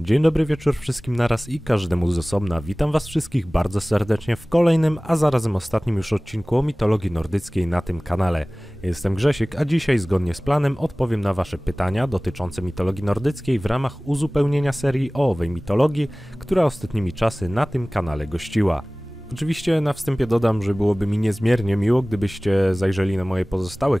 Dzień dobry wieczór wszystkim naraz i każdemu z osobna. Witam was wszystkich bardzo serdecznie w kolejnym, a zarazem ostatnim już odcinku o mitologii nordyckiej na tym kanale. Jestem Grzesiek, a dzisiaj zgodnie z planem odpowiem na wasze pytania dotyczące mitologii nordyckiej w ramach uzupełnienia serii o owej mitologii, która ostatnimi czasy na tym kanale gościła. Oczywiście na wstępie dodam, że byłoby mi niezmiernie miło, gdybyście zajrzeli na moje pozostałe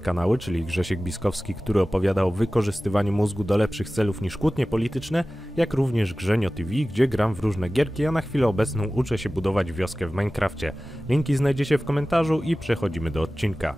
kanały, czyli Grzesiek Biskowski, który opowiada o wykorzystywaniu mózgu do lepszych celów niż kłótnie polityczne, jak również Grzenio TV, gdzie gram w różne gierki, a na chwilę obecną uczę się budować wioskę w Minecrafcie. Linki znajdziecie w komentarzu i przechodzimy do odcinka.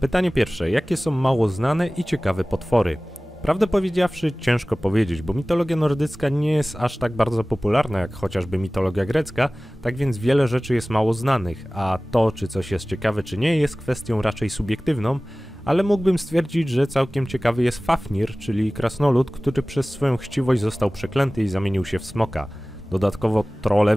Pytanie pierwsze. Jakie są mało znane i ciekawe potwory? Prawdę powiedziawszy, ciężko powiedzieć, bo mitologia nordycka nie jest aż tak bardzo popularna jak chociażby mitologia grecka, tak więc wiele rzeczy jest mało znanych, a to, czy coś jest ciekawe, czy nie, jest kwestią raczej subiektywną, ale mógłbym stwierdzić, że całkiem ciekawy jest Fafnir, czyli krasnolud, który przez swoją chciwość został przeklęty i zamienił się w smoka. Dodatkowo trole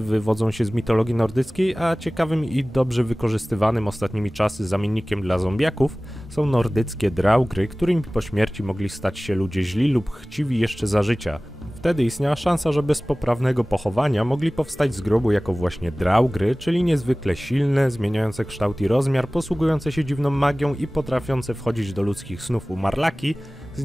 wywodzą się z mitologii nordyckiej, a ciekawym i dobrze wykorzystywanym ostatnimi czasy zamiennikiem dla zombiaków są nordyckie draugry, którymi po śmierci mogli stać się ludzie źli lub chciwi jeszcze za życia. Wtedy istniała szansa, że bez poprawnego pochowania mogli powstać z grobu jako właśnie draugry, czyli niezwykle silne, zmieniające kształt i rozmiar, posługujące się dziwną magią i potrafiące wchodzić do ludzkich snów umarlaki z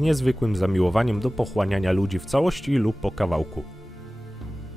niezwykłym zamiłowaniem do pochłaniania ludzi w całości lub po kawałku.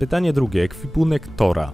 Pytanie drugie. Ekwipunek Tora.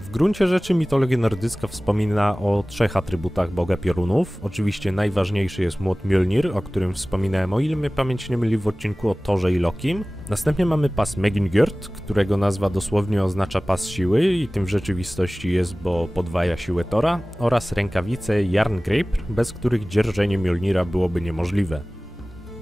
W gruncie rzeczy mitologia nordycka wspomina o trzech atrybutach boga piorunów. Oczywiście najważniejszy jest młot Mjolnir, o którym wspominałem, o ile mnie pamięć nie myli w odcinku o Torze i Lokim. Następnie mamy pas Megingjord, którego nazwa dosłownie oznacza pas siły i tym w rzeczywistości jest, bo podwaja siłę Tora, oraz rękawice Jarngreip, bez których dzierżenie Mjolnira byłoby niemożliwe.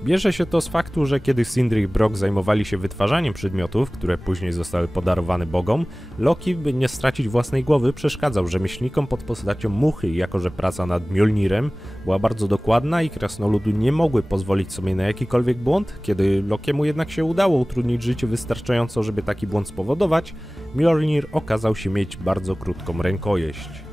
Bierze się to z faktu, że kiedy Sindri i Brock zajmowali się wytwarzaniem przedmiotów, które później zostały podarowane bogom, Loki, by nie stracić własnej głowy, przeszkadzał rzemieślnikom pod postacią muchy, jako że praca nad Mjolnirem była bardzo dokładna i krasnoludy nie mogły pozwolić sobie na jakikolwiek błąd. Kiedy Lokiemu jednak się udało utrudnić życie wystarczająco, żeby taki błąd spowodować, Mjolnir okazał się mieć bardzo krótką rękojeść.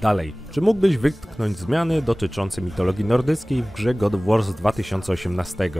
Dalej, czy mógłbyś wytknąć zmiany dotyczące mitologii nordyckiej w grze God of War z 2018?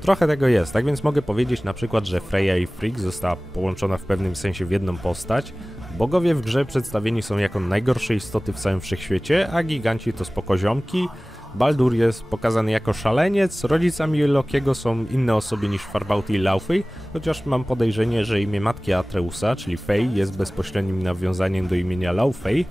Trochę tego jest, tak więc mogę powiedzieć na przykład, że Freya i Frigg została połączona w pewnym sensie w jedną postać. Bogowie w grze przedstawieni są jako najgorsze istoty w całym wszechświecie, a giganci to spokoziomki. Baldur jest pokazany jako szaleniec, rodzicami Lokiego są inne osoby niż Farbauti i Laufey, chociaż mam podejrzenie, że imię matki Atreusa, czyli Fey, jest bezpośrednim nawiązaniem do imienia Laufey.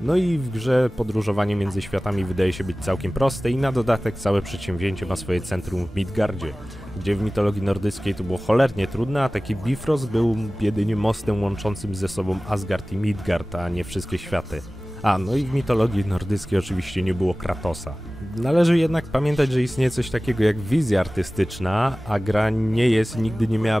No i w grze podróżowanie między światami wydaje się być całkiem proste i na dodatek całe przedsięwzięcie ma swoje centrum w Midgardzie, gdzie w mitologii nordyckiej to było cholernie trudne, a taki Bifrost był jedynie mostem łączącym ze sobą Asgard i Midgard, a nie wszystkie światy. A, no i w mitologii nordyckiej oczywiście nie było Kratosa. Należy jednak pamiętać, że istnieje coś takiego jak wizja artystyczna, a gra nie jest i nigdy nie miała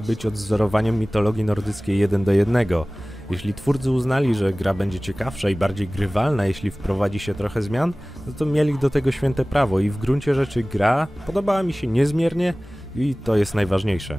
być odzorowaniem mitologii nordyckiej jeden do jednego. Jeśli twórcy uznali, że gra będzie ciekawsza i bardziej grywalna, jeśli wprowadzi się trochę zmian, no to mieli do tego święte prawo i w gruncie rzeczy gra podobała mi się niezmiernie i to jest najważniejsze.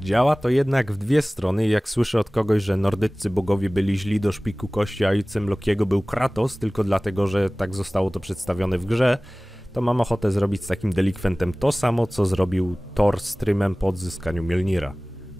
Działa to jednak w dwie strony, jak słyszę od kogoś, że nordyccy bogowie byli źli do szpiku kości, a ojcem Lokiego był Kratos, tylko dlatego, że tak zostało to przedstawione w grze, to mam ochotę zrobić z takim delikwentem to samo, co zrobił Thor z Trymem po odzyskaniu Mjolnira.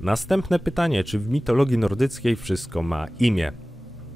Następne pytanie, czy w mitologii nordyckiej wszystko ma imię?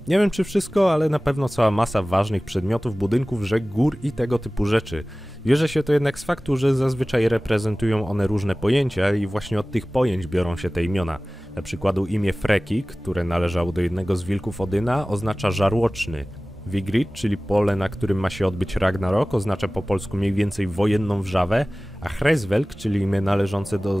Nie wiem czy wszystko, ale na pewno cała masa ważnych przedmiotów, budynków, rzek, gór i tego typu rzeczy. Wierzę się to jednak z faktu, że zazwyczaj reprezentują one różne pojęcia i właśnie od tych pojęć biorą się te imiona. Na przykładu imię Freki, które należało do jednego z wilków Odyna, oznacza żarłoczny, Vigrid, czyli pole, na którym ma się odbyć Ragnarok, oznacza po polsku mniej więcej wojenną wrzawę, a Hresvelk, czyli imię należące do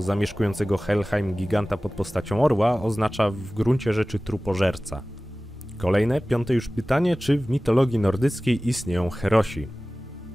zamieszkującego Helheim giganta pod postacią orła, oznacza w gruncie rzeczy trupożerca. Kolejne, piąte już pytanie, czy w mitologii nordyckiej istnieją herosi?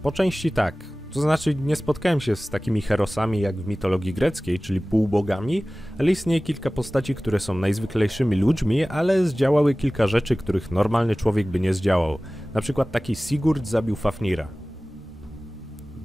Po części tak. To znaczy, nie spotkałem się z takimi herosami jak w mitologii greckiej, czyli półbogami, ale istnieje kilka postaci, które są najzwyklejszymi ludźmi, ale zdziałały kilka rzeczy, których normalny człowiek by nie zdziałał. Na przykład taki Sigurd zabił Fafnira.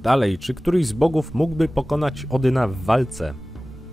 Dalej, czy któryś z bogów mógłby pokonać Odyna w walce?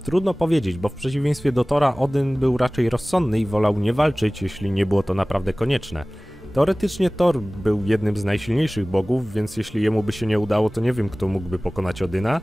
Trudno powiedzieć, bo w przeciwieństwie do Tora Odyn był raczej rozsądny i wolał nie walczyć, jeśli nie było to naprawdę konieczne. Teoretycznie Thor był jednym z najsilniejszych bogów, więc jeśli jemu by się nie udało, to nie wiem kto mógłby pokonać Odyna.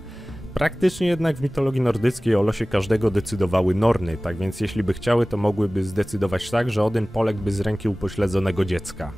Praktycznie jednak w mitologii nordyckiej o losie każdego decydowały Norny, tak więc jeśli by chciały, to mogłyby zdecydować tak, że Odyn poległby z ręki upośledzonego dziecka.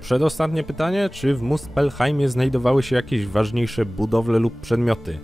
Przedostatnie pytanie, czy w Muspelheimie znajdowały się jakieś ważniejsze budowle lub przedmioty?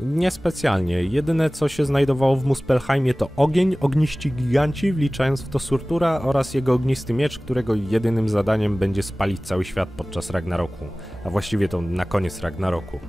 Niespecjalnie. Jedyne co się znajdowało w Muspelheimie to ogień, ogniści giganci, wliczając w to Surtura oraz jego ognisty miecz, którego jedynym zadaniem będzie spalić cały świat podczas Ragnaroku, a właściwie to na koniec Ragnaroku.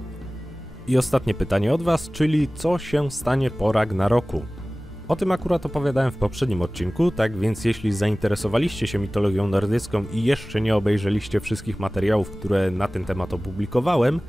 I ostatnie pytanie od Was, czyli co się stanie po Ragnaroku? O tym akurat opowiadałem w poprzednim odcinku, tak więc jeśli zainteresowaliście się mitologią nordycką i jeszcze nie obejrzeliście wszystkich materiałów, które na ten temat opublikowałem,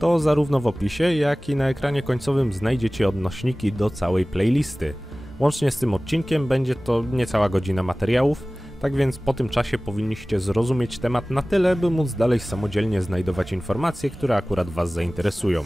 to zarówno w opisie, jak i na ekranie końcowym znajdziecie odnośniki do całej playlisty. Łącznie z tym odcinkiem będzie to niecała godzina materiałów, tak więc po tym czasie powinniście zrozumieć temat na tyle, by móc dalej samodzielnie znajdować informacje, które akurat Was zainteresują.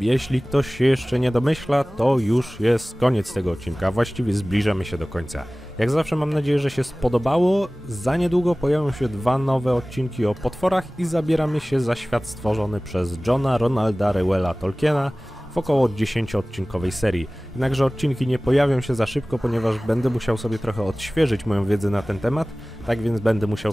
Jeśli ktoś się jeszcze nie domyśla, to już jest koniec tego odcinka, właściwie zbliżamy się do końca. Jak zawsze mam nadzieję, że się spodobało. Za niedługo pojawią się dwa nowe odcinki o potworach i zabieramy się za świat stworzony przez Johna Ronalda Reuela Tolkiena, w około 10-odcinkowej serii. Jednakże odcinki nie pojawią się za szybko, ponieważ będę musiał sobie trochę odświeżyć moją wiedzę na ten temat, tak więc będę musiał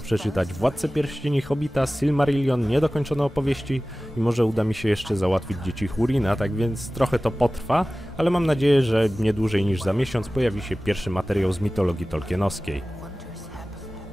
przeczytać Władcę Pierścieni, Hobbita, Silmarillion, niedokończone opowieści i może uda mi się jeszcze załatwić Dzieci Hurina, tak więc trochę to potrwa, ale mam nadzieję, że nie dłużej niż za miesiąc pojawi się pierwszy materiał z mitologii tolkienowskiej.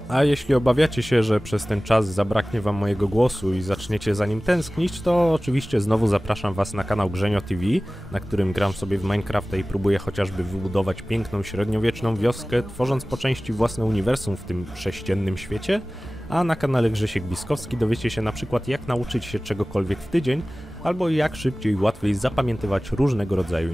A jeśli obawiacie się, że przez ten czas zabraknie wam mojego głosu i zaczniecie za nim tęsknić, to oczywiście znowu zapraszam was na kanał Grzenio TV, na którym gram sobie w Minecrafta i próbuję chociażby wybudować piękną średniowieczną wioskę, tworząc po części własne uniwersum w tym prześciennym świecie, a na kanale Grzesiek Biskowski dowiecie się na przykład jak nauczyć się czegokolwiek w tydzień, albo jak szybciej i łatwiej zapamiętywać różnego rodzaju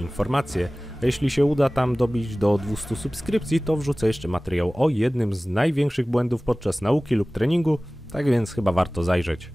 informacje. Jeśli się uda tam dobić do 200 subskrypcji, to wrzucę jeszcze materiał o jednym z największych błędów podczas nauki lub treningu, tak więc chyba warto zajrzeć.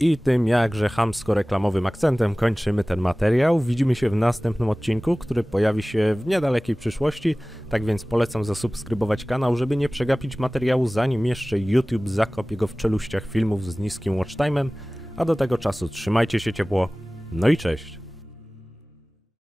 I tym jakże chamsko-reklamowym akcentem kończymy ten materiał. Widzimy się w następnym odcinku, który pojawi się w niedalekiej przyszłości, tak więc polecam zasubskrybować kanał, żeby nie przegapić materiału zanim jeszcze YouTube zakopie go w czeluściach filmów z niskim watchtime'em, a do tego czasu trzymajcie się ciepło, no i cześć!